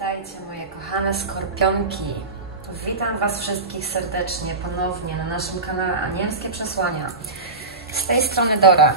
Witajcie moje kochane skorpionki. Witam Was wszystkich serdecznie ponownie na naszym kanale Anielskie Przesłania. Z tej strony Dora.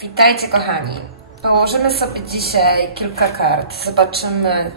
Witajcie kochani. Położymy sobie dzisiaj kilka kart. Zobaczymy,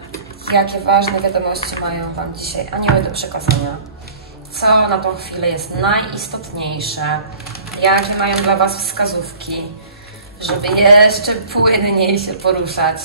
jakie ważne wiadomości mają Wam dzisiaj anioły do przekazania. Co na tą chwilę jest najistotniejsze. Jakie mają dla Was wskazówki, żeby jeszcze płynniej się poruszać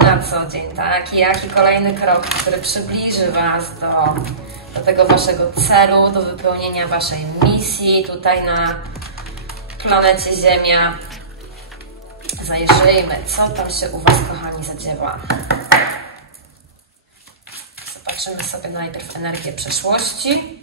na co dzień, tak? I jaki kolejny krok, który przybliży Was do, do tego Waszego celu, do wypełnienia Waszej misji tutaj na planecie Ziemia. Zajrzyjmy, co tam się u Was, kochani, zadziewa. Zobaczymy sobie najpierw energię przeszłości.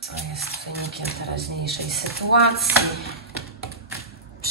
Co jest wynikiem teraźniejszej sytuacji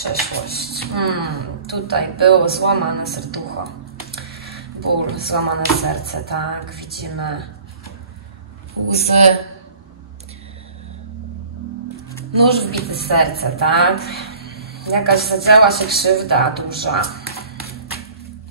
przeszłość. Hmm, tutaj było złamane serducho. Ból, złamane serce, tak, widzimy łzy. Nóż wbity serce, tak. Jakaś zadziała się krzywda duża.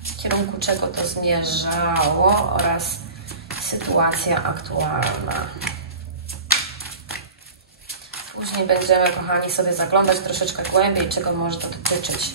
W kierunku czego to zmierzało oraz sytuacja aktualna. Później będziemy, kochani, sobie zaglądać troszeczkę głębiej, czego może to dotyczyć.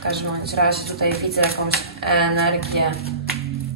W każdym razie tutaj widzę jakąś energię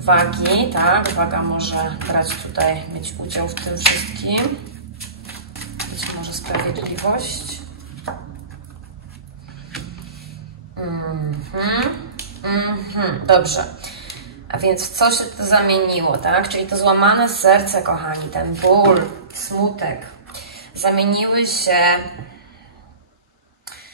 wagi, tak? Waga może brać tutaj, mieć udział w tym wszystkim. Być może sprawiedliwość. Mhm. Mhm. Dobrze. A więc co się to zamieniło, tak? Czyli to złamane serce, kochani, ten ból, smutek, zamieniły się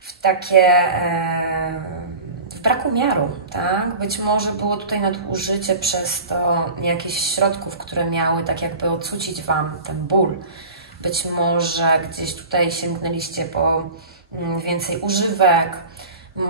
w takie e, w braku miaru, tak? Być może było tutaj nadużycie przez to jakichś środków, które miały tak jakby odsucić Wam ten ból. Być może gdzieś tutaj sięgnęliście po mm, więcej używek,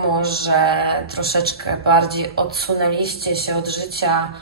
może troszeczkę bardziej odsunęliście się od życia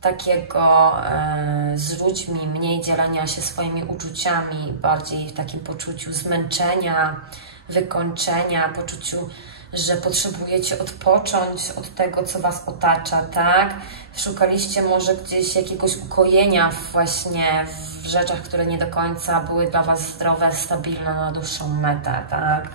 takiego e, z ludźmi, mniej dzielenia się swoimi uczuciami, bardziej w takim poczuciu zmęczenia, wykończenia, poczuciu, że potrzebujecie odpocząć od tego, co Was otacza, tak? Szukaliście może gdzieś jakiegoś ukojenia właśnie w rzeczach, które nie do końca były dla Was zdrowe, stabilne na dłuższą metę, tak?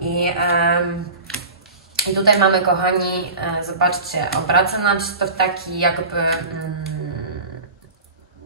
I i tutaj mamy, kochani, e, zobaczcie, obraca nam się to w taki jakby mm,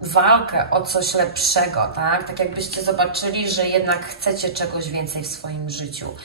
walkę o coś lepszego, tak? Tak jakbyście zobaczyli, że jednak chcecie czegoś więcej w swoim życiu.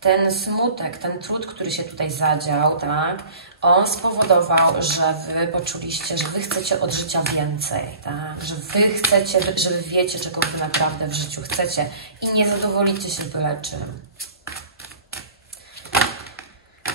Ten smutek, ten trud, który się tutaj zadział, tak? On spowodował, że Wy poczuliście, że Wy chcecie od życia więcej, tak? Że Wy chcecie, że Wy wiecie, czego Wy naprawdę w życiu chcecie i nie zadowolicie się byle czym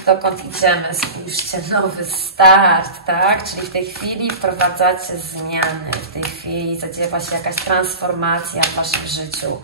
dokąd idziemy. Spójrzcie, nowy start, tak? Czyli w tej chwili wprowadzacie zmiany, w tej chwili zadziewa się jakaś transformacja w Waszym życiu,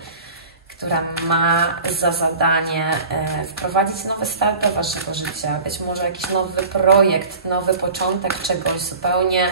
która ma za zadanie e, wprowadzić nowy start do Waszego życia, być może jakiś nowy projekt, nowy początek czegoś zupełnie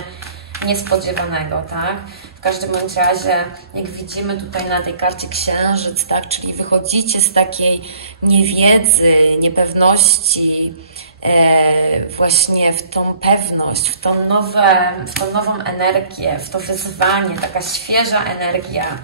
niespodziewanego, tak? W każdym bądź razie, jak widzimy tutaj na tej karcie księżyc, tak? Czyli wychodzicie z takiej niewiedzy, niepewności, e, właśnie w tą pewność, w tą, nowe, w tą nową energię, w to wyzwanie, taka świeża energia.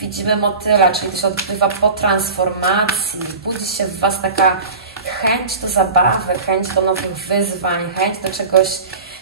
Widzimy motyla, czyli to się odbywa po transformacji, budzi się w Was taka chęć do zabawy, chęć do nowych wyzwań, chęć do czegoś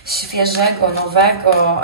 świeżego, nowego,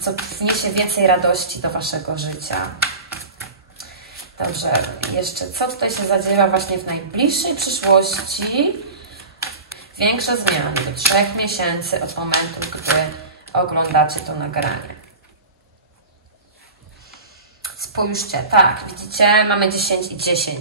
co wniesie więcej radości do Waszego życia. Dobrze, jeszcze co tutaj się zadziewa właśnie w najbliższej przyszłości? Większe zmiany do trzech miesięcy od momentu, gdy oglądacie to nagranie. Spójrzcie, tak, widzicie, mamy 10 i 10.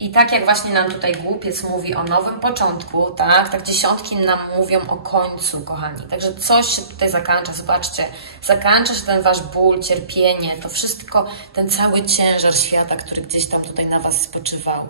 I tak jak właśnie nam tutaj głupiec mówi o nowym początku, tak, tak dziesiątki nam mówią o końcu, kochani. Także coś się tutaj zakańcza, zobaczcie, zakańcza się ten Wasz ból, cierpienie, to wszystko, ten cały ciężar świata, który gdzieś tam tutaj na Was spoczywał.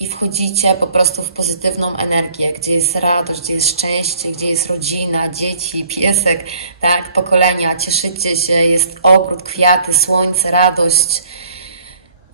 I wchodzicie po prostu w pozytywną energię, gdzie jest radość, gdzie jest szczęście, gdzie jest rodzina, dzieci, piesek, tak, pokolenia, cieszycie się, jest ogród, kwiaty, słońce, radość,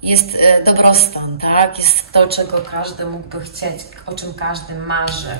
jest e, dobrostan, tak? Jest to, czego każdy mógłby chcieć, o czym każdy marzy.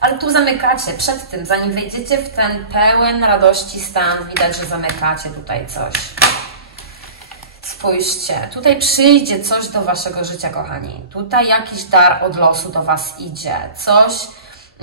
Ale tu zamykacie, przed tym, zanim wejdziecie w ten pełen radości stan, widać, że zamykacie tutaj coś. Spójrzcie, tutaj przyjdzie coś do Waszego życia, kochani. Tutaj jakiś dar od losu do Was idzie. Coś,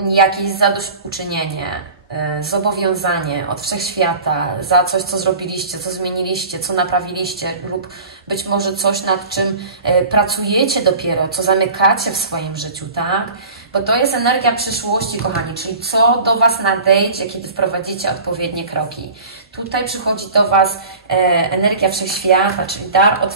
jakieś zadośćuczynienie, zobowiązanie od wszechświata za coś, co zrobiliście, co zmieniliście, co naprawiliście, lub być może coś, nad czym y, pracujecie dopiero, co zamykacie w swoim życiu, tak? Bo to jest energia przyszłości, kochani, czyli co do Was nadejdzie, kiedy wprowadzicie odpowiednie kroki. Tutaj przychodzi do Was e, energia wszechświata, czyli dar od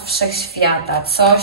wszechświata, coś,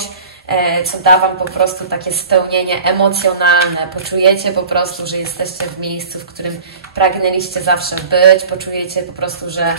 e, co da Wam po prostu takie spełnienie emocjonalne. Poczujecie po prostu, że jesteście w miejscu, w którym pragnęliście zawsze być, poczujecie po prostu, że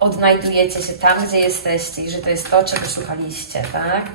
odnajdujecie się tam, gdzie jesteście i że to jest to, czego szukaliście, tak?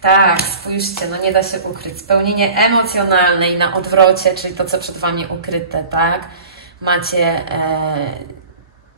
Tak, spójrzcie, no nie da się ukryć. Spełnienie emocjonalne i na odwrocie, czyli to, co przed Wami ukryte, tak? Macie e,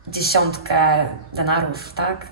dziesiątkę denarów, tak?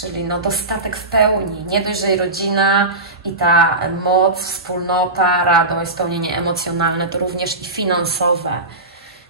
Czyli no dostatek w pełni. Nie dość, że rodzina i ta moc, wspólnota, radość, spełnienie emocjonalne, to również i finansowe.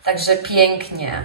Także pięknie.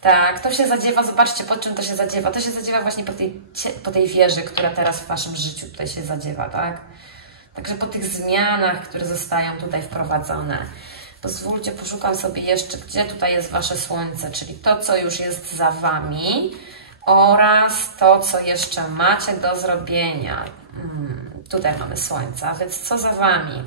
Tak, to się zadziewa, zobaczcie po czym to się zadziewa. To się zadziewa właśnie po tej, po tej wieży, która teraz w Waszym życiu tutaj się zadziewa, tak? Także po tych zmianach, które zostają tutaj wprowadzone. Pozwólcie, poszukam sobie jeszcze, gdzie tutaj jest Wasze Słońce, czyli to, co już jest za Wami oraz to, co jeszcze macie do zrobienia. Hmm, tutaj mamy Słońce, a więc co za Wami?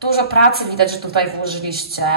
Dużo pracy widać, że tutaj włożyliście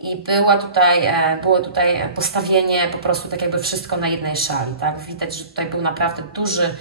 i była tutaj, e, było tutaj postawienie po prostu tak jakby wszystko na jednej szali, tak? Widać, że tutaj był naprawdę duży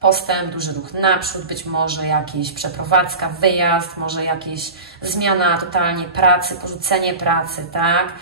postęp, duży ruch naprzód, być może jakaś przeprowadzka, wyjazd, może jakaś zmiana totalnie pracy, porzucenie pracy, tak?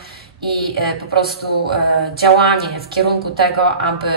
I e, po prostu e, działanie w kierunku tego, aby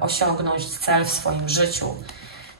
osiągnąć cel w swoim życiu.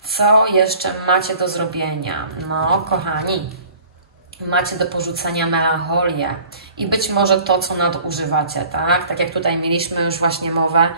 Co jeszcze macie do zrobienia? No, kochani, macie do porzucenia melancholię i być może to, co nadużywacie, tak? Tak jak tutaj mieliśmy już właśnie mowę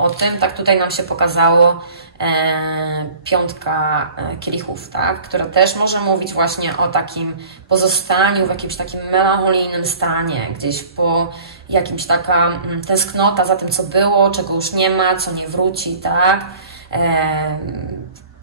o tym, tak tutaj nam się pokazało e, piątka e, kielichów, tak? Która też może mówić właśnie o takim pozostaniu w jakimś takim melancholijnym stanie, gdzieś po jakimś taka mm, tęsknota za tym, co było, czego już nie ma, co nie wróci, tak? E,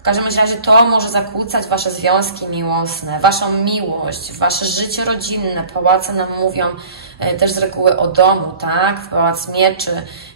każdym razie to może zakłócać Wasze związki miłosne, Waszą miłość, Wasze życie rodzinne. Pałace nam mówią też z reguły o domu, tak? Pałac mieczy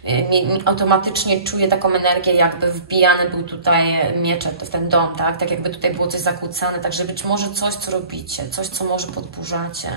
e, automatycznie czuje taką energię, jakby wbijany był tutaj mieczem w ten dom, tak? Tak jakby tutaj było coś zakłócane, także być może coś, co robicie, coś, co może podburzacie.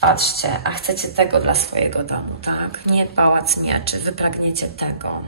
Patrzcie, a chcecie tego dla swojego domu, tak? Nie pałac mieczy, wy pragniecie tego.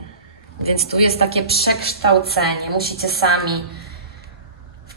Więc tu jest takie przekształcenie. Musicie sami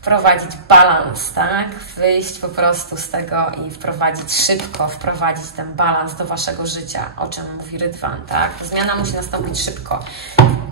wprowadzić balans, tak? Wyjść po prostu z tego i wprowadzić szybko, wprowadzić ten balans do Waszego życia, o czym mówi Rydwan, tak? Zmiana musi nastąpić szybko.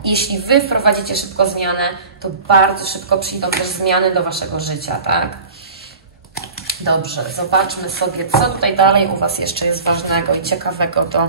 Jeśli Wy wprowadzicie szybko zmianę, to bardzo szybko przyjdą też zmiany do Waszego życia, tak? Dobrze, zobaczmy sobie, co tutaj dalej u Was jeszcze jest ważnego i ciekawego do,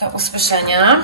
do usłyszenia.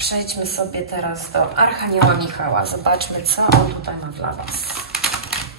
Przejdźmy sobie teraz do Archanioła Michała. Zobaczmy, co on tutaj ma dla Was.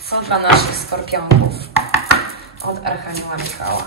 Co dla naszych skorpionków od Archanioła Michała.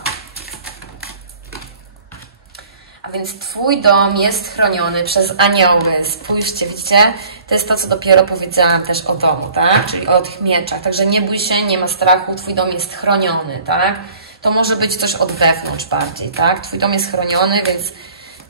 A więc Twój dom jest chroniony przez anioły. Spójrzcie, widzicie? To jest to, co dopiero powiedziałam też o domu, tak? Czyli o tych mieczach. Także nie bój się, nie ma strachu, Twój dom jest chroniony, tak? To może być coś od wewnątrz bardziej, tak? Twój dom jest chroniony, więc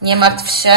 nie martw się.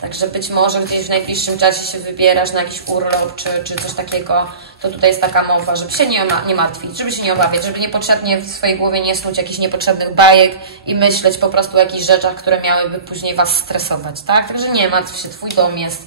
Także być może gdzieś w najbliższym czasie się wybierasz na jakiś urlop czy, czy coś takiego, to tutaj jest taka mowa, żeby się nie, nie martwić, żeby się nie obawiać, żeby niepotrzebnie w swojej głowie nie snuć jakichś niepotrzebnych bajek i myśleć po prostu o jakichś rzeczach, które miałyby później Was stresować, tak? Także nie martw się, Twój dom jest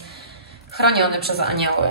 chroniony przez anioły.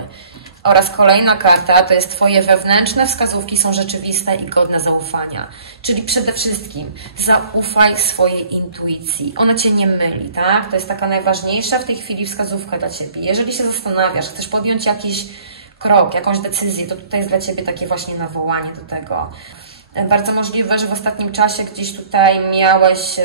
Oraz kolejna karta to jest Twoje wewnętrzne wskazówki są rzeczywiste i godne zaufania. Czyli przede wszystkim zaufaj swojej intuicji. Ona Cię nie myli, tak? To jest taka najważniejsza w tej chwili wskazówka dla Ciebie. Jeżeli się zastanawiasz, chcesz podjąć jakiś krok, jakąś decyzję, to tutaj jest dla Ciebie takie właśnie nawołanie do tego. Bardzo możliwe, że w ostatnim czasie gdzieś tutaj miałeś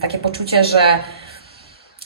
takie poczucie, że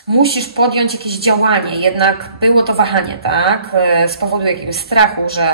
musisz podjąć jakieś działanie, jednak było to wahanie, tak? Z powodu jakiegoś strachu, że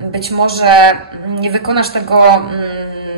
być może nie wykonasz tego mm,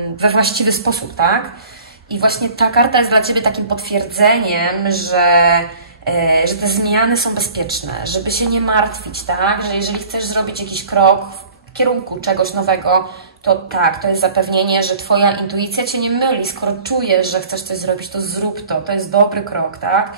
we właściwy sposób, tak? I właśnie ta karta jest dla Ciebie takim potwierdzeniem, że, e, że te zmiany są bezpieczne, żeby się nie martwić, tak? Że jeżeli chcesz zrobić jakiś krok w kierunku czegoś nowego, to tak, to jest zapewnienie, że Twoja intuicja Cię nie myli. Skoro czujesz, że chcesz coś zrobić, to zrób to. To jest dobry krok, tak?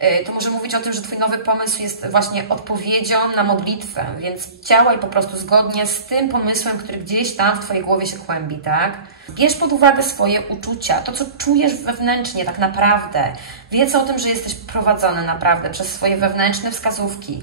E, to może mówić o tym, że Twój nowy pomysł jest właśnie odpowiedzią na modlitwę, więc działaj po prostu zgodnie z tym pomysłem, który gdzieś tam w Twojej głowie się kłębi, tak? Bierz pod uwagę swoje uczucia, to co czujesz wewnętrznie tak naprawdę. Wiedz o tym, że jesteś prowadzony naprawdę przez swoje wewnętrzne wskazówki.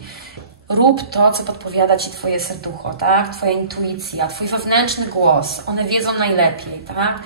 Rób to, co podpowiada Ci Twoje serducho, tak? Twoja intuicja, Twój wewnętrzny głos. One wiedzą najlepiej, tak?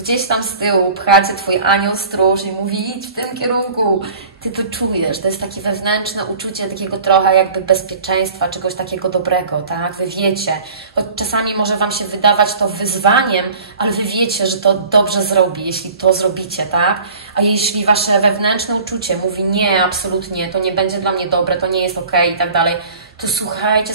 Gdzieś tam z tyłu pchacie Twój anioł stróż i mówi idź w tym kierunku. Ty to czujesz, to jest takie wewnętrzne uczucie takiego trochę jakby bezpieczeństwa, czegoś takiego dobrego, tak? Wy wiecie, choć czasami może Wam się wydawać to wyzwaniem, ale Wy wiecie, że to dobrze zrobi, jeśli to zrobicie, tak? A jeśli Wasze wewnętrzne uczucie mówi nie, absolutnie, to nie będzie dla mnie dobre, to nie jest ok i tak dalej, to słuchajcie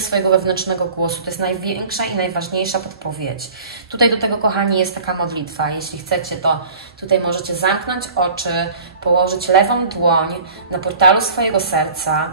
swojego wewnętrznego głosu. To jest największa i najważniejsza podpowiedź. Tutaj do tego, kochani, jest taka modlitwa. Jeśli chcecie, to tutaj możecie zamknąć oczy, położyć lewą dłoń na portalu swojego serca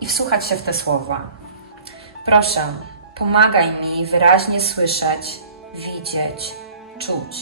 i wsłuchać się w te słowa. Proszę, pomagaj mi wyraźnie słyszeć, widzieć, czuć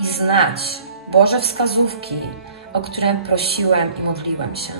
i znać Boże wskazówki, o które prosiłem i modliłem się.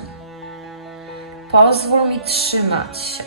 Pozwól mi trzymać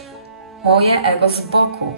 moje ego z boku,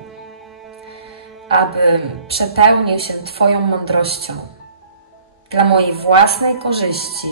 abym przepełnił się Twoją mądrością dla mojej własnej korzyści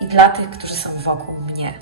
i dla tych, którzy są wokół mnie.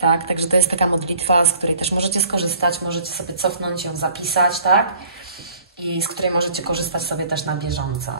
Tak, także to jest taka modlitwa, z której też możecie skorzystać, możecie sobie cofnąć ją, zapisać, tak? I z której możecie korzystać sobie też na bieżąco.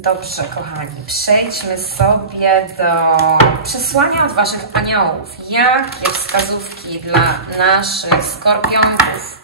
Dobrze, kochani, przejdźmy sobie do przesłania od Waszych aniołów. Jakie wskazówki dla naszych skorpionków?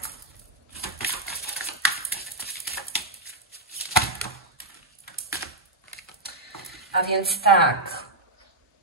A więc tak.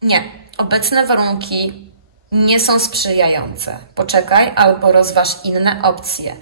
Nie, obecne warunki nie są sprzyjające. Poczekaj albo rozważ inne opcje.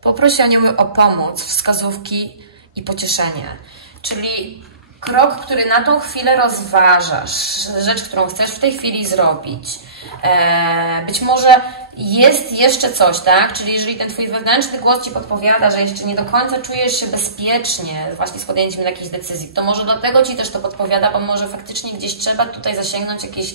Poproś anioły o pomoc, wskazówki i pocieszenie. Czyli krok, który na tą chwilę rozważasz, rzecz, którą chcesz w tej chwili zrobić. E, być może jest jeszcze coś, tak? Czyli jeżeli ten Twój wewnętrzny głos Ci podpowiada, że jeszcze nie do końca czujesz się bezpiecznie właśnie z podjęciem jakiejś decyzji, to może dlatego Ci też to podpowiada, bo może faktycznie gdzieś trzeba tutaj zasięgnąć jakiejś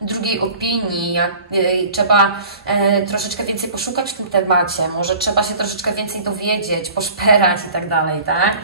drugiej opinii, jak, y, trzeba e, troszeczkę więcej poszukać w tym temacie, może trzeba się troszeczkę więcej dowiedzieć, poszperać i tak dalej, tak?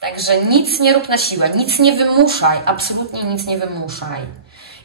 Także nic nie rób na siłę, nic nie wymuszaj, absolutnie nic nie wymuszaj.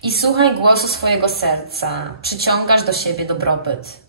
I słuchaj głosu swojego serca, przyciągasz do siebie dobrobyt.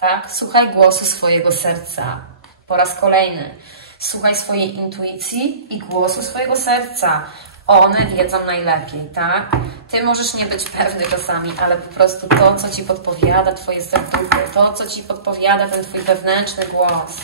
Tak? Słuchaj głosu swojego serca. Po raz kolejny. Słuchaj swojej intuicji i głosu swojego serca. One wiedzą najlepiej, tak? Ty możesz nie być pewny czasami, ale po prostu to, co ci podpowiada Twoje serducho, to, co ci podpowiada ten Twój wewnętrzny głos,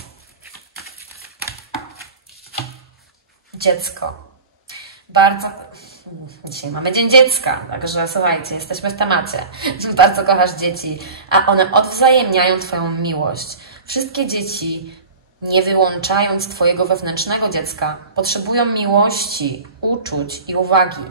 dziecko. Bardzo. Dzisiaj mamy Dzień Dziecka, także słuchajcie, jesteśmy w temacie. Bardzo kochasz dzieci, a one odwzajemniają Twoją miłość. Wszystkie dzieci, nie wyłączając Twojego wewnętrznego dziecka, potrzebują miłości, uczuć i uwagi.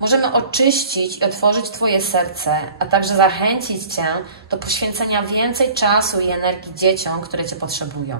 Możemy oczyścić i otworzyć Twoje serce, a także zachęcić Cię do poświęcenia więcej czasu i energii dzieciom, które Cię potrzebują.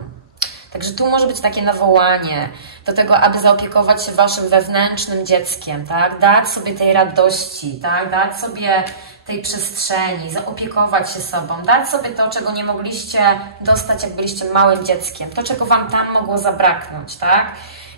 Także tu może być takie nawołanie do tego, aby zaopiekować się waszym wewnętrznym dzieckiem, tak? Dać sobie tej radości, tak? Dać sobie tej przestrzeni, zaopiekować się sobą, dać sobie to, czego nie mogliście dostać, jak byliście małym dzieckiem, to, czego wam tam mogło zabraknąć, tak?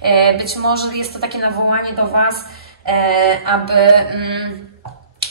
E, być może jest to takie nawołanie do was, e, aby mm,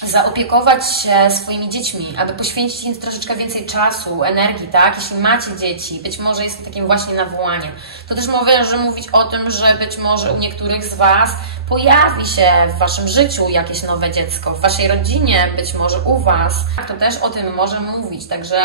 zaopiekować się swoimi dziećmi, aby poświęcić im troszeczkę więcej czasu, energii, tak? Jeśli macie dzieci, być może jest to takim właśnie nawołaniem. To też może mówić o tym, że być może u niektórych z Was pojawi się w Waszym życiu jakieś nowe dziecko, w Waszej rodzinie, być może u Was. To też o tym może mówić, także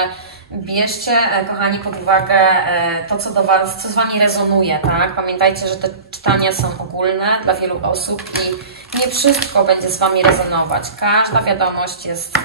bierzcie, e, kochani, pod uwagę e, to, co do Was, co z Wami rezonuje, tak? Pamiętajcie, że te czytania są ogólne dla wielu osób i nie wszystko będzie z Wami rezonować. Każda wiadomość jest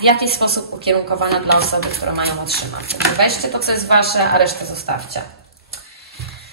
w jakiś sposób ukierunkowana dla osoby, które mają otrzymać. Weźcie to, co jest Wasze, a resztę zostawcie.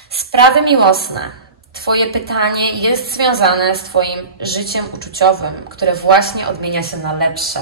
Sprawy miłosne. Twoje pytanie jest związane z Twoim życiem uczuciowym, które właśnie odmienia się na lepsze.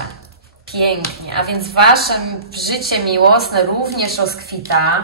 Pięknie. A więc Wasze życie miłosne również rozkwita.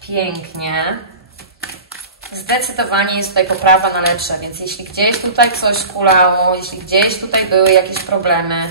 Pięknie. Zdecydowanie jest tutaj poprawa na lepsze, więc jeśli gdzieś tutaj coś kulało, jeśli gdzieś tutaj były jakieś problemy,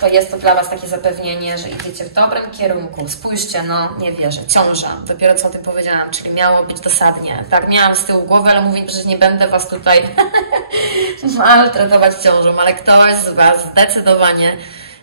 to jest to dla Was takie zapewnienie, że idziecie w dobrym kierunku. Spójrzcie, no nie wierzę, ciąża. Dopiero co o tym powiedziałam, czyli miało być dosadnie. Tak, miałam z tyłu głowy, ale mówię, że nie będę Was tutaj maltretować ciążą, ale ktoś z Was zdecydowanie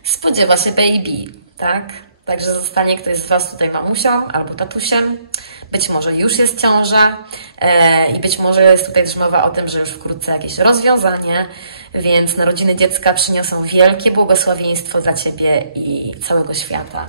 spodziewa się baby, tak? Także zostanie ktoś z Was tutaj mamusią albo tatusiem. Być może już jest ciąża e, i być może jest tutaj też mowa o tym, że już wkrótce jakieś rozwiązanie, więc narodziny dziecka przyniosą wielkie błogosławieństwo dla Ciebie i całego świata.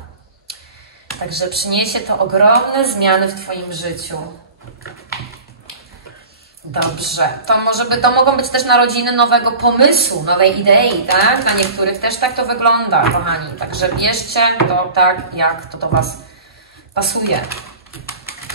Także przyniesie to ogromne zmiany w Twoim życiu. Dobrze, to może by, to mogą być też narodziny nowego pomysłu, nowej idei, tak? Dla niektórych też tak to wygląda, kochani. Także bierzcie to tak, jak to do Was pasuje.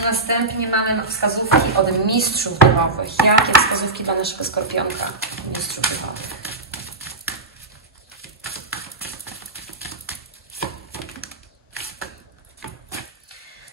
Następnie mamy wskazówki od mistrzów duchowych. Jakie wskazówki dla naszego skorpionka? Mistrzów duchowych.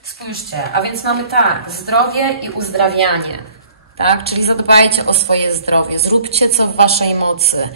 Spójrzcie, a więc mamy tak, zdrowie i uzdrawianie, tak? Czyli zadbajcie o swoje zdrowie, zróbcie co w Waszej mocy,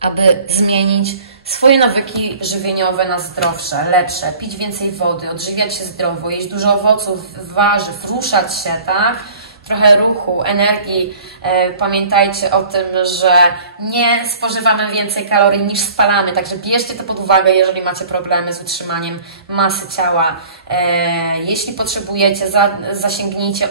aby zmienić swoje nawyki żywieniowe na zdrowsze, lepsze, pić więcej wody, odżywiać się zdrowo, jeść dużo owoców, warzyw, ruszać się, tak? Trochę ruchu, energii. E, pamiętajcie o tym, że nie spożywamy więcej kalorii niż spalamy, także bierzcie to pod uwagę, jeżeli macie problemy z utrzymaniem masy ciała. E, jeśli potrzebujecie, za, zasięgnijcie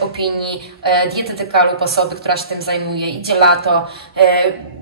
opinii e, dietetyka lub osoby, która się tym zajmuje. Idzie lato.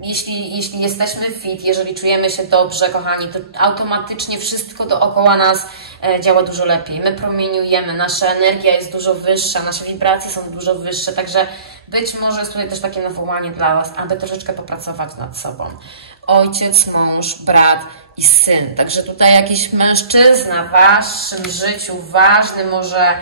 Jeśli, jeśli jesteśmy fit, jeżeli czujemy się dobrze, kochani, to automatycznie wszystko dookoła nas działa dużo lepiej. My promieniujemy, nasza energia jest dużo wyższa, nasze wibracje są dużo wyższe, także być może jest tutaj też takie nawołanie dla Was, aby troszeczkę popracować nad sobą. Ojciec, mąż, brat i syn. Także tutaj jakiś mężczyzna w Waszym życiu ważny może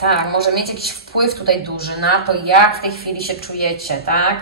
tak, może mieć jakiś wpływ tutaj duży na to, jak w tej chwili się czujecie, tak?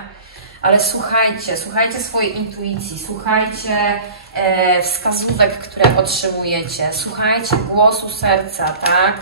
Ale słuchajcie, słuchajcie swojej intuicji, słuchajcie e, wskazówek, które otrzymujecie, słuchajcie głosu serca, tak?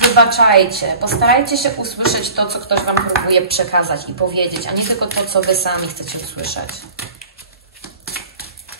Wybaczajcie, postarajcie się usłyszeć to, co ktoś Wam próbuje przekazać i powiedzieć, a nie tylko to, co Wy sami chcecie usłyszeć.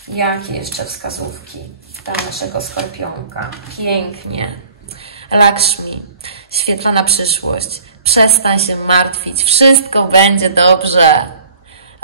Jakie jeszcze wskazówki dla naszego skorpionka? Pięknie. Lakshmi, świetlana przyszłość. Przestań się martwić, wszystko będzie dobrze.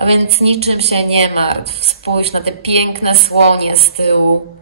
A więc niczym się nie martw. Spójrz na te piękne słonie z tyłu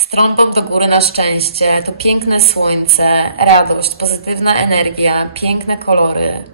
z trąbą do góry na szczęście, to piękne słońce, radość, pozytywna energia, piękne kolory.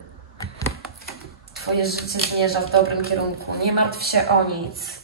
Twoje życie zmierza w dobrym kierunku. Nie martw się o nic.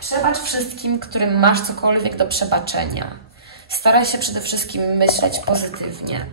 Przebacz wszystkim, którym masz cokolwiek do przebaczenia. Staraj się przede wszystkim myśleć pozytywnie.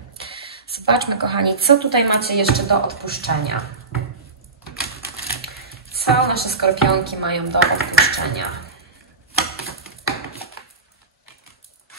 Zobaczmy, kochani, co tutaj macie jeszcze do odpuszczenia. Co nasze skorpionki mają do odpuszczenia?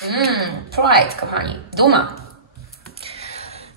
Mmm, pride, kochani. Duma.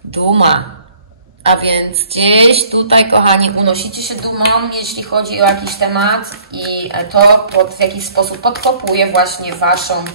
Duma. A więc gdzieś tutaj, kochani, unosicie się dumą, jeśli chodzi o jakiś temat i to pod, w jakiś sposób podkopuje właśnie Waszą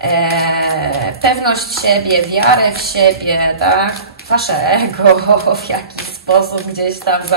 e, pewność siebie, wiarę w siebie, tak? Wasze ego w jakiś sposób gdzieś tam za,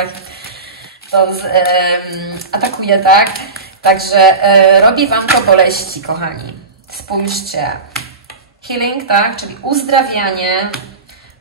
to z, e, atakuje, tak? Także e, robi Wam to boleści, kochani. Spójrzcie healing, tak, czyli uzdrawianie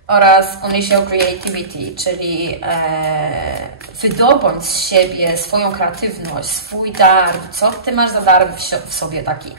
oraz Unleash Creativity, czyli e, wydobądź z siebie swoją kreatywność, swój dar. Co Ty masz za dar w sobie taki?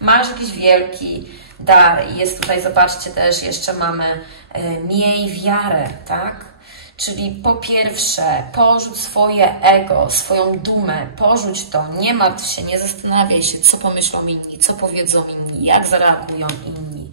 Masz jakiś wielki dar jest tutaj, zobaczcie też, jeszcze mamy e, miej wiarę, tak? Czyli po pierwsze, porzuć swoje ego, swoją dumę, porzuć to, nie martw się, nie zastanawiaj się, co pomyślą inni, co powiedzą inni, jak zareagują inni.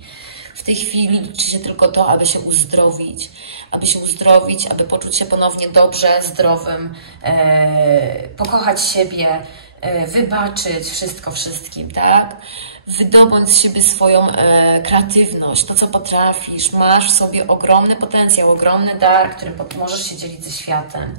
W tej chwili liczy się tylko to, aby się uzdrowić, aby się uzdrowić, aby poczuć się ponownie dobrze, zdrowym, e, pokochać siebie, e, wybaczyć wszystko wszystkim, tak? Wydobądź z siebie swoją e, kreatywność, to co potrafisz. Masz w sobie ogromny potencjał, ogromny dar, którym możesz się dzielić ze światem.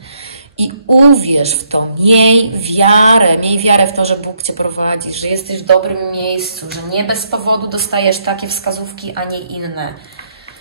I uwierz w to, miej wiarę, miej wiarę w to, że Bóg Cię prowadzi, że jesteś w dobrym miejscu, że nie bez powodu dostajesz takie wskazówki, a nie inne.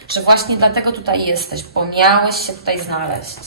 Że właśnie dlatego tutaj jesteś, bo miałeś się tutaj znaleźć.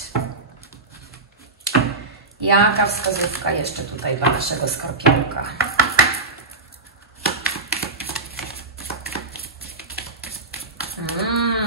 Jaka wskazówka jeszcze tutaj dla naszego skorpionka?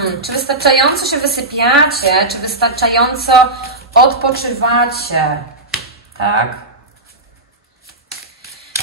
Hmm, czy wystarczająco się wysypiacie? Czy wystarczająco odpoczywacie? Tak?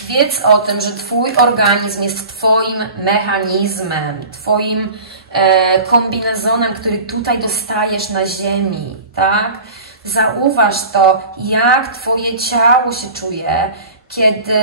Wiedz o tym, że Twój organizm jest Twoim mechanizmem, Twoim e, kombinezonem, który tutaj dostajesz na ziemi, tak? Zauważ to, jak Twoje ciało się czuje, kiedy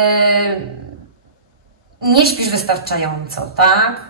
nie śpisz wystarczająco, tak?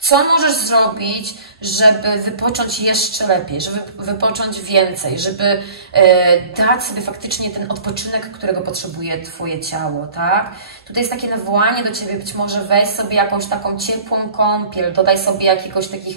Co możesz zrobić, żeby wypocząć jeszcze lepiej, żeby wypocząć więcej, żeby e, dać sobie faktycznie ten odpoczynek, którego potrzebuje Twoje ciało, tak? Tutaj jest takie nawołanie do Ciebie, być może weź sobie jakąś taką ciepłą kąpiel, dodaj sobie jakiegoś takich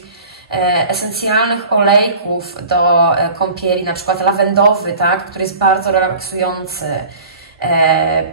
e, esencjalnych olejków do e, kąpieli, na przykład lawendowy, tak? Który jest bardzo relaksujący.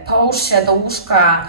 Połóż się do łóżka,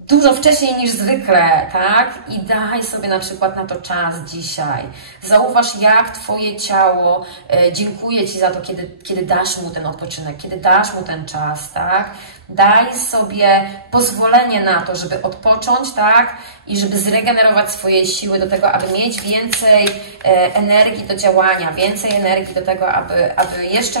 dużo wcześniej niż zwykle, tak? I daj sobie na przykład na to czas dzisiaj. Zauważ, jak Twoje ciało e, dziękuję Ci za to, kiedy, kiedy dasz mu ten odpoczynek, kiedy dasz mu ten czas, tak? Daj sobie pozwolenie na to, żeby odpocząć, tak? I żeby zregenerować swoje siły do tego, aby mieć więcej e, energii do działania, więcej energii do tego, aby, aby jeszcze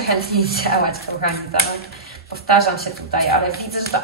chętniej działać, kochani, tak? Powtarzam się tutaj, ale widzę, że to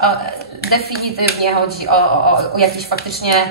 definitywnie chodzi o, o, o jakiś faktycznie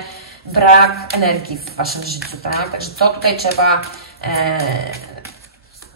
brak energii w Waszym życiu, tak? Także to tutaj trzeba e,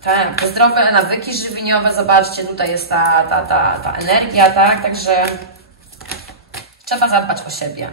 tak, zdrowe nawyki żywieniowe, zobaczcie, tutaj jest ta, ta, ta, ta energia, tak? Także trzeba zadbać o siebie.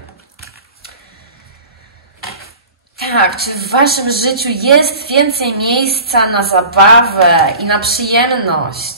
Tak, czy w Waszym życiu jest więcej miejsca na zabawę i na przyjemność?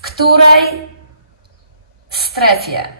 Której strefie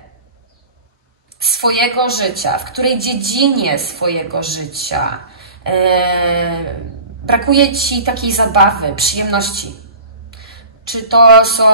swojego życia, w której dziedzinie swojego życia yy, brakuje Ci takiej zabawy, przyjemności. Czy to są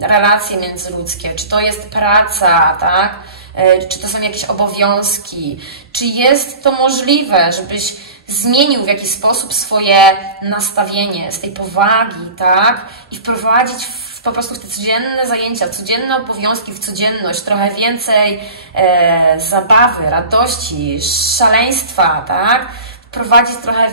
relacje międzyludzkie, czy to jest praca, tak? Yy, czy to są jakieś obowiązki, czy jest to możliwe, żebyś zmienił w jakiś sposób swoje nastawienie z tej powagi, tak? I wprowadzić w, po prostu w te codzienne zajęcia, codzienne obowiązki, w codzienność, trochę więcej e, zabawy, radości, szaleństwa, tak? Wprowadzić trochę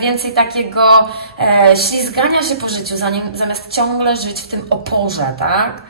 więcej takiego e, ślizgania się po życiu, zanim, zamiast ciągle żyć w tym oporze, tak?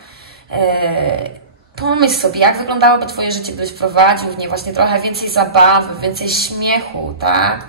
E, pomyśl sobie, jak wyglądałoby Twoje życie, gdybyś wprowadził w nie właśnie trochę więcej zabawy, więcej śmiechu, tak?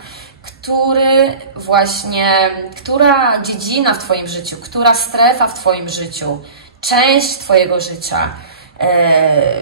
Który właśnie, która dziedzina w Twoim życiu, która strefa w Twoim życiu, część Twojego życia, e,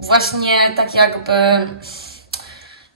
właśnie tak jakby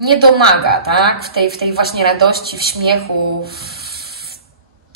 nie domaga, tak? W tej, w tej właśnie radości, w śmiechu, w,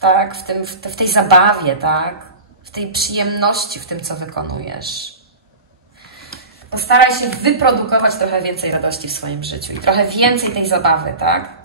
tak? W, tym, w, w tej zabawie, tak? W tej przyjemności w tym, co wykonujesz. Postaraj się wyprodukować trochę więcej radości w swoim życiu i trochę więcej tej zabawy, tak?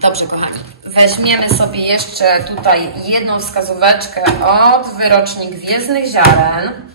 Dobrze, kochani. Weźmiemy sobie jeszcze tutaj jedną wskazóweczkę od wyroczni Gwiezdnych Ziaren.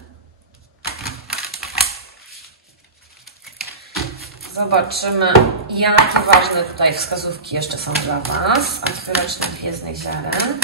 Zobaczymy, jakie ważne tutaj wskazówki jeszcze są dla Was. Wyrocznik Gwiezdnych Ziaren.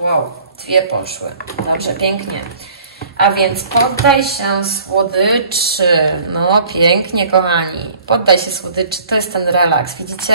Wow, dwie poszły. Dobrze, pięknie. A więc poddaj się słodyczy. No, pięknie, kochani. Poddaj się słodyczy. To jest ten relaks. Widzicie?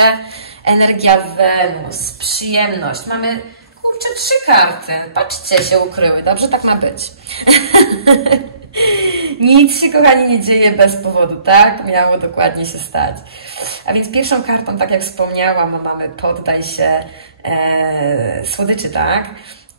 Energia Wenus, przyjemność. Mamy, kurczę, trzy karty. Patrzcie, się ukryły. Dobrze tak ma być. Nic się, kochani, nie dzieje bez powodu, tak? Miało dokładnie się stać. A więc pierwszą kartą, tak jak wspomniałam, mamy poddaj się e, słodyczy, tak?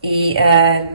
I e,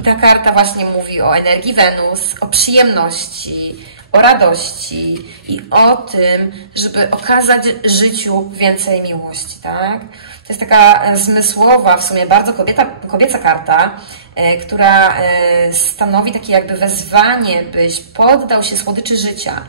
i ta karta właśnie mówi o energii Wenus, o przyjemności, o radości i o tym, żeby okazać życiu więcej miłości, tak? To jest taka zmysłowa, w sumie bardzo kobieta, kobieca karta, e, która e, stanowi takie jakby wezwanie, byś poddał się słodyczy życia.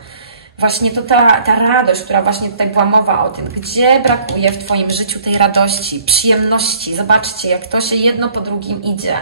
Właśnie to ta, ta radość, która właśnie tutaj była mowa o tym, gdzie brakuje w Twoim życiu tej radości, przyjemności. Zobaczcie, jak to się jedno po drugim idzie,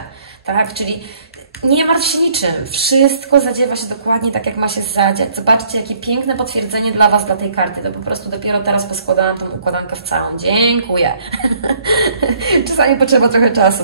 tak? Czyli nie martw się niczym. Wszystko zadziewa się dokładnie tak, jak ma się zadziać. Zobaczcie, jakie piękne potwierdzenie dla Was, dla tej karty. To po prostu dopiero teraz poskładałam tą układankę w całą. Dziękuję. Czasami potrzeba trochę czasu.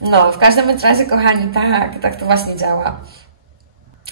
No, w każdym razie, kochani, tak, tak to właśnie działa.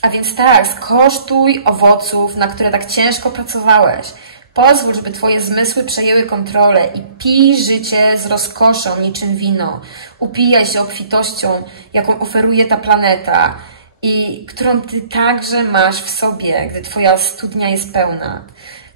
A więc tak, skosztuj owoców, na które tak ciężko pracowałeś. Pozwól, żeby Twoje zmysły przejęły kontrolę i pij życie z rozkoszą niczym wino. Upijaj się obfitością, jaką oferuje ta planeta i którą Ty także masz w sobie, gdy Twoja studnia jest pełna.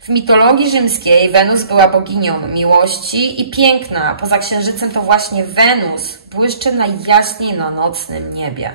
W mitologii rzymskiej Wenus była boginią miłości i piękna. Poza księżycem to właśnie Wenus błyszczy najjaśniej na nocnym niebie.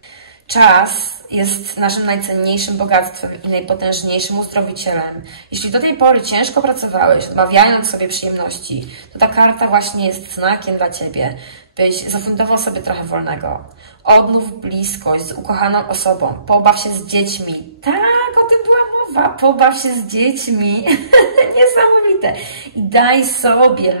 Czas jest naszym najcenniejszym bogactwem i najpotężniejszym uzdrowicielem. Jeśli do tej pory ciężko pracowałeś, odmawiając sobie przyjemności, to ta karta właśnie jest znakiem dla Ciebie, byś zafundował sobie trochę wolnego. Odnów bliskość z ukochaną osobą, pobaw się z dziećmi. Tak, o tym była mowa. Pobaw się z dziećmi. Niesamowite. I daj sobie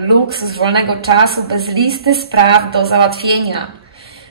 luksus wolnego czasu bez listy spraw do załatwienia.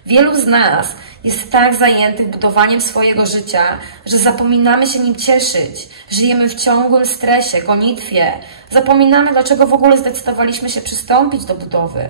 Wielu z nas jest tak zajętych budowaniem swojego życia, że zapominamy się nim cieszyć. Żyjemy w ciągłym stresie, gonitwie. Zapominamy, dlaczego w ogóle zdecydowaliśmy się przystąpić do budowy.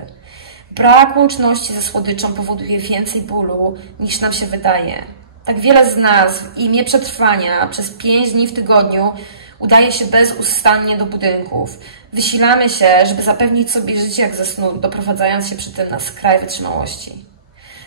Brak łączności ze słodyczą powoduje więcej bólu, niż nam się wydaje. Tak wiele z nas w imię przetrwania przez pięć dni w tygodniu udaje się bezustannie do budynków. Wysilamy się, żeby zapewnić sobie życie jak ze snu, doprowadzając się przy tym na skraj wytrzymałości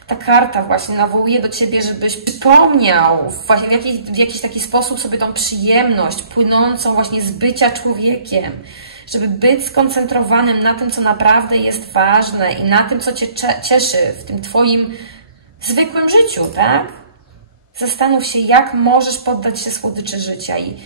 ta karta właśnie nawołuje do Ciebie, żebyś przypomniał właśnie w jakiś, w jakiś taki sposób sobie tą przyjemność płynącą właśnie z bycia człowiekiem, żeby być skoncentrowanym na tym, co naprawdę jest ważne i na tym, co Cię cieszy w tym Twoim zwykłym życiu, tak? Zastanów się, jak możesz poddać się słodyczy życia i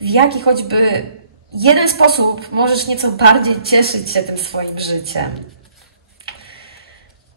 w jaki choćby jeden sposób możesz nieco bardziej cieszyć się tym swoim życiem.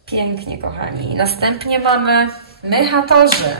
Pięknie, kochani. Następnie mamy mychatorzy.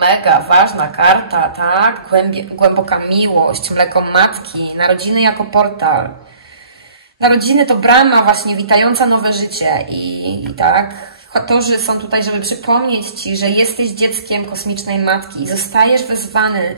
Mega ważna karta, tak? Głębie, głęboka miłość, mleko matki, narodziny jako portal. Narodziny to brama właśnie witająca nowe życie i, i tak, Hatorzy są tutaj, żeby przypomnieć Ci, że jesteś dzieckiem kosmicznej matki i zostajesz wezwany,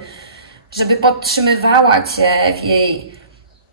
żeby podtrzymywała Cię w jej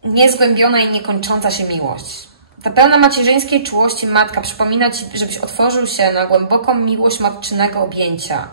niezgłębiona i niekończąca się miłość. Ta pełna macierzyńskiej czułości matka przypomina Ci, żebyś otworzył się na głęboką miłość matczynego objęcia.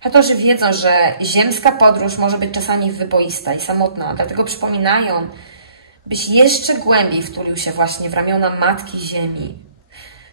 Hatorzy wiedzą, że ziemska podróż może być czasami wyboista i samotna, dlatego przypominają, byś jeszcze głębiej wtulił się właśnie w ramiona Matki Ziemi.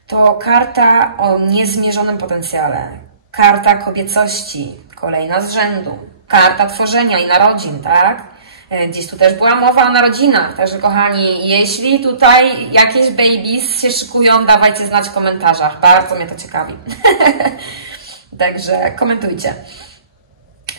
To karta o niezmierzonym potencjale, karta kobiecości, kolejna z rzędu, karta tworzenia i narodzin, tak? E, gdzieś tu też była mowa o narodzinach, także kochani, jeśli tutaj jakieś babies się szykują, dawajcie znać w komentarzach. Bardzo mnie to ciekawi. także komentujcie.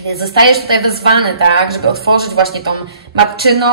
Więc zostajesz tutaj wezwany, tak, żeby otworzyć właśnie tą matczyną,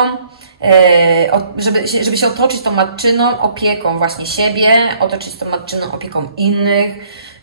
e, żeby, żeby się otoczyć tą matczyną opieką właśnie siebie, otoczyć tą matczyną opieką innych,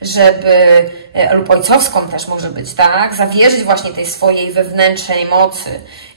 żeby, e, lub ojcowską też może być, tak? Zawierzyć właśnie tej swojej wewnętrznej mocy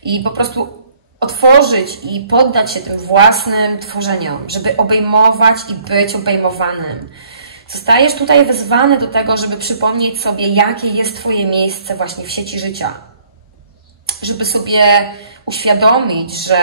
i po prostu otworzyć i poddać się tym własnym tworzeniom, żeby obejmować i być obejmowanym. Zostajesz tutaj wezwany do tego, żeby przypomnieć sobie, jakie jest Twoje miejsce właśnie w sieci życia. Żeby sobie uświadomić, że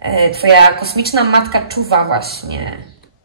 e, Twoja kosmiczna matka czuwa właśnie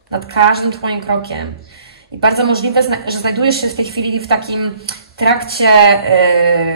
nad każdym Twoim krokiem, i bardzo możliwe, że znajdujesz się w tej chwili w takim trakcie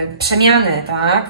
yy, przemiany, tak?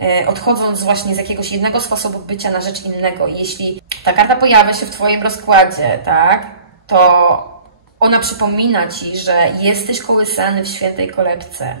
Yy, odchodząc właśnie z jakiegoś jednego sposobu bycia na rzecz innego. I jeśli ta karta pojawia się w Twoim rozkładzie, tak? To ona przypomina Ci, że jesteś kołysany w świętej kolebce,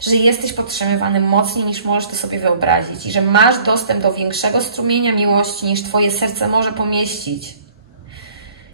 że jesteś podtrzymywany mocniej niż możesz to sobie wyobrazić i że masz dostęp do większego strumienia miłości niż Twoje serce może pomieścić.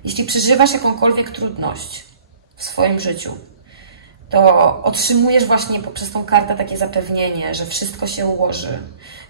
Jeśli przeżywasz jakąkolwiek trudność, w swoim życiu, to otrzymujesz właśnie poprzez tą kartę takie zapewnienie, że wszystko się ułoży,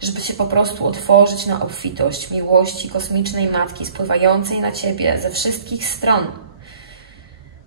żeby się po prostu otworzyć na obfitość miłości kosmicznej matki spływającej na ciebie ze wszystkich stron.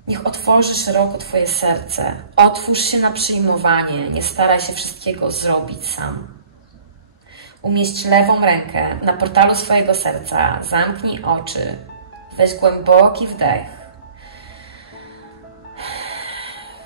Niech otworzy szeroko Twoje serce. Otwórz się na przyjmowanie. Nie staraj się wszystkiego zrobić sam. Umieść lewą rękę na portalu swojego serca. Zamknij oczy. Weź głęboki wdech.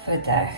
Wydech.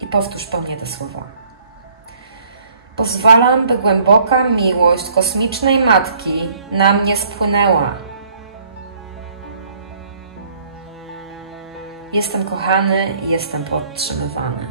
I powtórz po mnie te słowa. Pozwalam, by głęboka miłość kosmicznej matki na mnie spłynęła. Jestem kochany jestem podtrzymywany.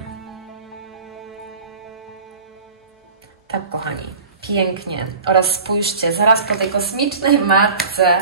Tak, kochani, pięknie. Oraz spójrzcie, zaraz po tej kosmicznej matce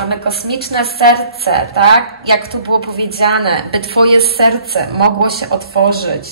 mamy kosmiczne serce, tak? Jak tu było powiedziane, by Twoje serce mogło się otworzyć.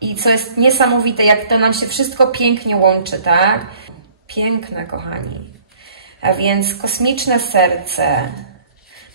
I co jest niesamowite, jak to nam się wszystko pięknie łączy, tak? Piękne, kochani. A więc kosmiczne serce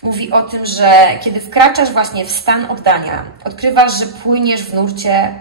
mówi o tym, że kiedy wkraczasz właśnie w stan oddania, odkrywasz, że płyniesz w nurcie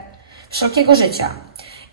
wszelkiego życia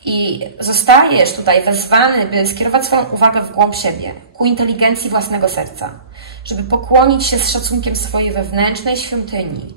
i zostajesz tutaj wezwany, by skierować swoją uwagę w głąb siebie, ku inteligencji własnego serca, żeby pokłonić się z szacunkiem swojej wewnętrznej świątyni,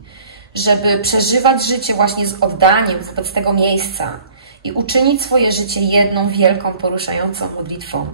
żeby przeżywać życie właśnie z oddaniem wobec tego miejsca i uczynić swoje życie jedną wielką, poruszającą modlitwą.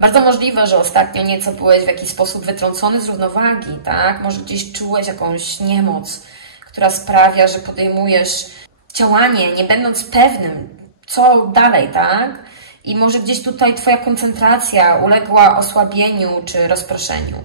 Bardzo możliwe, że ostatnio nieco byłeś w jakiś sposób wytrącony z równowagi, tak? Może gdzieś czułeś jakąś niemoc, która sprawia, że podejmujesz działanie, nie będąc pewnym, co dalej, tak? I może gdzieś tutaj Twoja koncentracja uległa osłabieniu czy rozproszeniu.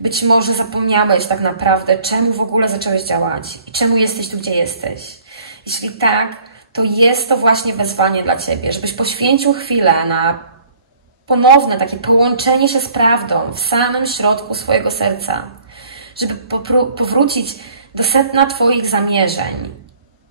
Być może zapomniałeś tak naprawdę, czemu w ogóle zacząłeś działać i czemu jesteś tu, gdzie jesteś. Jeśli tak, to jest to właśnie wezwanie dla Ciebie, żebyś poświęcił chwilę na ponowne takie połączenie się z prawdą w samym środku swojego serca, żeby powrócić do setna Twoich zamierzeń,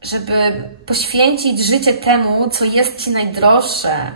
żeby poświęcić życie temu, co jest Ci najdroższe,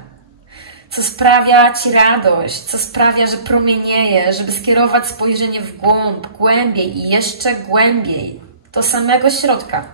co sprawia Ci radość, co sprawia, że promienieje, żeby skierować spojrzenie w głąb, głębiej i jeszcze głębiej, do samego środka.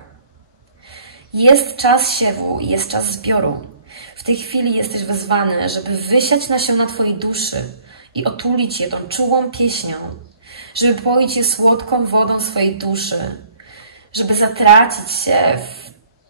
Jest czas siewu, jest czas zbioru. W tej chwili jesteś wezwany, żeby wysiać nasiona Twojej duszy i otulić je tą czułą pieśnią, żeby poić je słodką wodą swojej duszy, żeby zatracić się w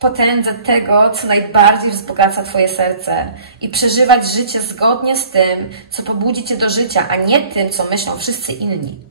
potędze tego, co najbardziej wzbogaca Twoje serce i przeżywać życie zgodnie z tym, co pobudzi Cię do życia, a nie tym, co myślą wszyscy inni.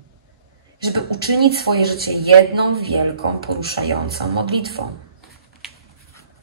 Żeby uczynić swoje życie jedną wielką, poruszającą modlitwą.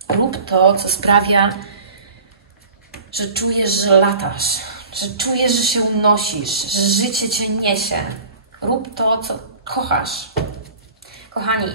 Rób to, co sprawia, że czujesz, że latasz, że czujesz, że się unosisz, że życie cię niesie. Rób to, co kochasz. Kochani,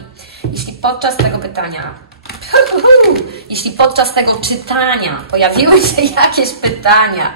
jeśli podczas tego pytania, jeśli podczas tego czytania pojawiły się jakieś pytania,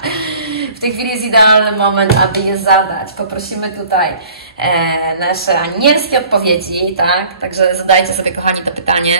w tej chwili jest idealny moment, aby je zadać. Poprosimy tutaj e, nasze anielskie odpowiedzi, tak? Także zadajcie sobie, kochani, to pytanie.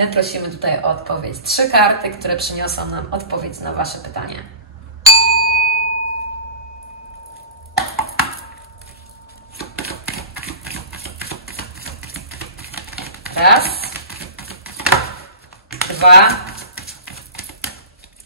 My prosimy tutaj o odpowiedź. Trzy karty, które przyniosą nam odpowiedź na Wasze pytanie. Raz, dwa,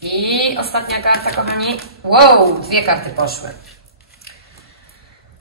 i ostatnia karta, kochani. Wow, dwie karty poszły.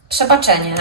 Przebaczenie.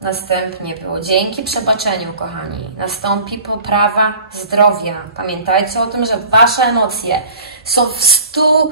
Następnie było dzięki przebaczeniu, kochani, nastąpi poprawa zdrowia. Pamiętajcie o tym, że Wasze emocje są w 100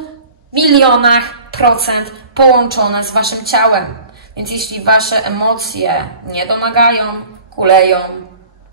milionach procent połączone z Waszym ciałem. Więc jeśli Wasze emocje nie domagają, kuleją,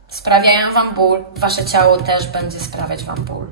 sprawiają Wam ból, Wasze ciało też będzie sprawiać Wam ból.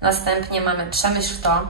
Następnie mamy przemyśl to.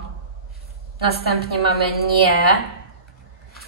Następnie mamy nie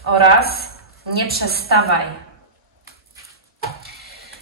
oraz nie przestawaj.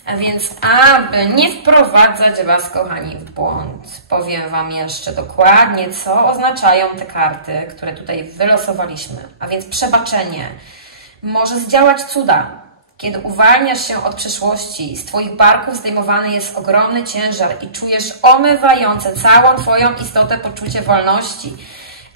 A więc, aby nie wprowadzać Was, kochani, w błąd, powiem Wam jeszcze dokładnie, co oznaczają te karty, które tutaj wylosowaliśmy. A więc przebaczenie może zdziałać cuda, kiedy uwalniasz się od przeszłości, z Twoich barków zdejmowany jest ogromny ciężar i czujesz omywające całą Twoją istotę poczucie wolności.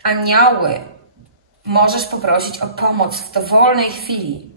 Anioły możesz poprosić o pomoc w dowolnej chwili.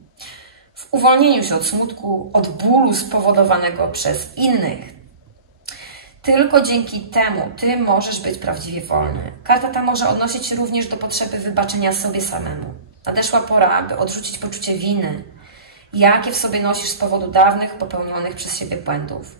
w uwolnieniu się od smutku, od bólu spowodowanego przez innych. Tylko dzięki temu Ty możesz być prawdziwie wolny. Karta ta może odnosić się również do potrzeby wybaczenia sobie samemu. Nadeszła pora, by odrzucić poczucie winy, jakie w sobie nosisz z powodu dawnych popełnionych przez siebie błędów.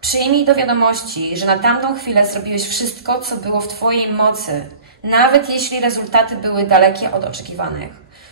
Przyjmij do wiadomości, że na tamtą chwilę zrobiłeś wszystko, co było w Twojej mocy, nawet jeśli rezultaty były dalekie od oczekiwanych.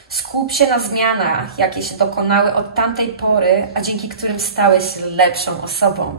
Skup się na zmianach, jakie się dokonały od tamtej pory, a dzięki którym stałeś lepszą osobą.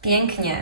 Pięknie.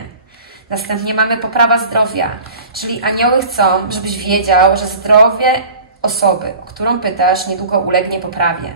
Następnie mamy poprawa zdrowia, czyli anioły chcą, żebyś wiedział, że zdrowie osoby, o którą pytasz, niedługo ulegnie poprawie.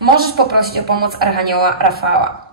Możesz poprosić o pomoc Archanioła Rafała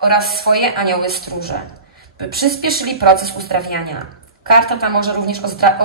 oraz swoje anioły stróże, by przyspieszyli proces uzdrawiania. Karta ta może również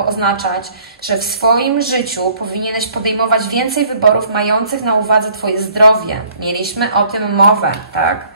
oznaczać, że w swoim życiu powinieneś podejmować więcej wyborów mających na uwadze Twoje zdrowie. Mieliśmy o tym mowę, tak?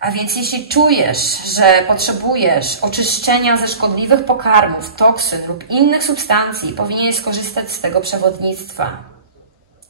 A więc jeśli czujesz, że potrzebujesz oczyszczenia ze szkodliwych pokarmów, toksyn lub innych substancji, powinieneś skorzystać z tego przewodnictwa.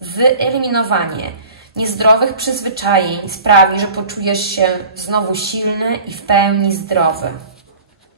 Wyeliminowanie niezdrowych przyzwyczajeń sprawi, że poczujesz się znowu silny i w pełni zdrowy.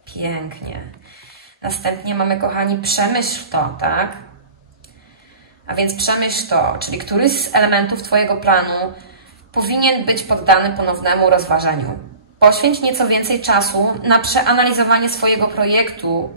Pięknie. Następnie mamy, kochani, przemyśl to, tak? A więc przemyśl to, czyli któryś z elementów Twojego planu powinien być poddany ponownemu rozważeniu. Poświęć nieco więcej czasu na przeanalizowanie swojego projektu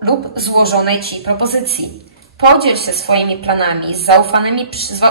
lub złożonej Ci propozycji. Podziel się swoimi planami z zaufanymi,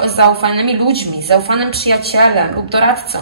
z zaufanymi ludźmi, zaufanym przyjacielem lub doradcą,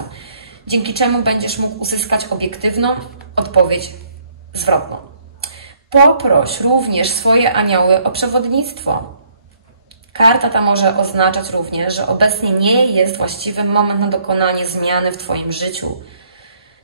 dzięki czemu będziesz mógł uzyskać obiektywną odpowiedź zwrotną. Poproś również swoje anioły o przewodnictwo. Karta ta może oznaczać również, że obecnie nie jest właściwy moment na dokonanie zmiany w Twoim życiu.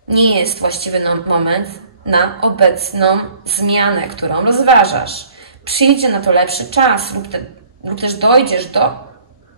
Nie jest właściwy no- moment na obecną zmianę, którą rozważasz. Przyjdzie na to lepszy czas lub, te, lub też dojdziesz do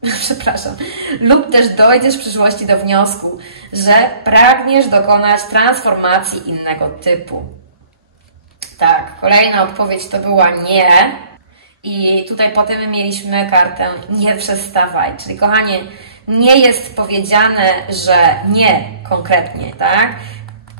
przepraszam, lub też dojdziesz w przyszłości do wniosku, że pragniesz dokonać transformacji innego typu. Tak, kolejna odpowiedź to była nie. I tutaj potem mieliśmy kartę nie przestawaj. Czyli kochanie, nie jest powiedziane, że nie konkretnie, tak?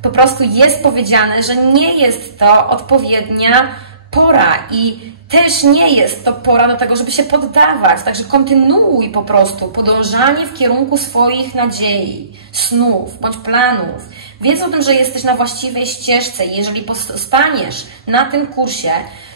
Po prostu jest powiedziane, że nie jest to odpowiednia pora i też nie jest to pora do tego, żeby się poddawać. Także kontynuuj po prostu podążanie w kierunku swoich nadziei, snów bądź planów. Wiedz o tym, że jesteś na właściwej ścieżce i jeżeli staniesz na tym kursie,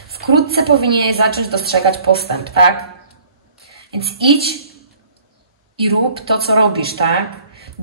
wkrótce powinieneś zacząć dostrzegać postęp, tak? Więc idź i rób to, co robisz, tak?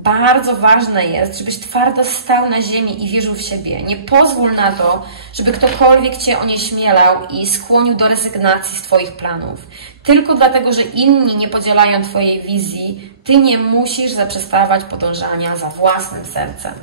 Bardzo ważne jest, żebyś twardo stał na ziemi i wierzył w siebie. Nie pozwól na to, żeby ktokolwiek cię onieśmielał i skłonił do rezygnacji z Twoich planów. Tylko dlatego, że inni nie podzielają Twojej wizji, Ty nie musisz zaprzestawać podążania za własnym sercem.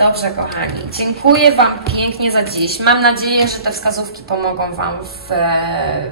Dobrze, kochani. Dziękuję Wam pięknie za dziś. Mam nadzieję, że te wskazówki pomogą Wam w,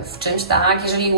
w czymś, tak? Jeżeli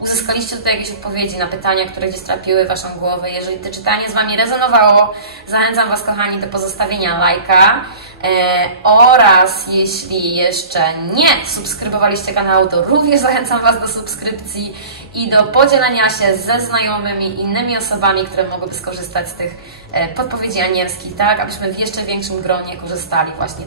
uzyskaliście tutaj jakieś odpowiedzi na pytania, które gdzieś trapiły Waszą głowę, jeżeli to czytanie z Wami rezonowało, zachęcam Was, kochani, do pozostawienia lajka. E, oraz jeśli jeszcze nie subskrybowaliście kanału, to również zachęcam Was do subskrypcji i do podzielenia się ze znajomymi, innymi osobami, które mogłyby skorzystać z tych e, podpowiedzi anielskich, tak, abyśmy w jeszcze większym gronie korzystali właśnie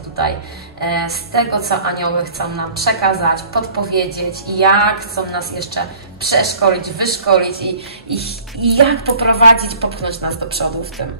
tutaj e, z tego, co anioły chcą nam przekazać, podpowiedzieć jak chcą nas jeszcze przeszkolić, wyszkolić i, i, i jak poprowadzić, popchnąć nas do przodu w tym,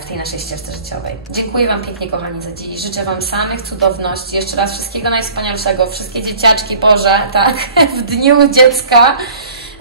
w tej naszej ścieżce życiowej. Dziękuję Wam pięknie, kochani, za dziś. Życzę Wam samych cudowności. Jeszcze raz wszystkiego najwspanialszego. Wszystkie dzieciaczki Boże, tak, w dniu dziecka.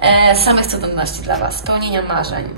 E, samych cudowności dla Was, spełnienia marzeń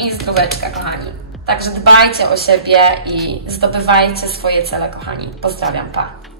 i zdróweczka, kochani. Także dbajcie o siebie i zdobywajcie swoje cele, kochani. Pozdrawiam, pa!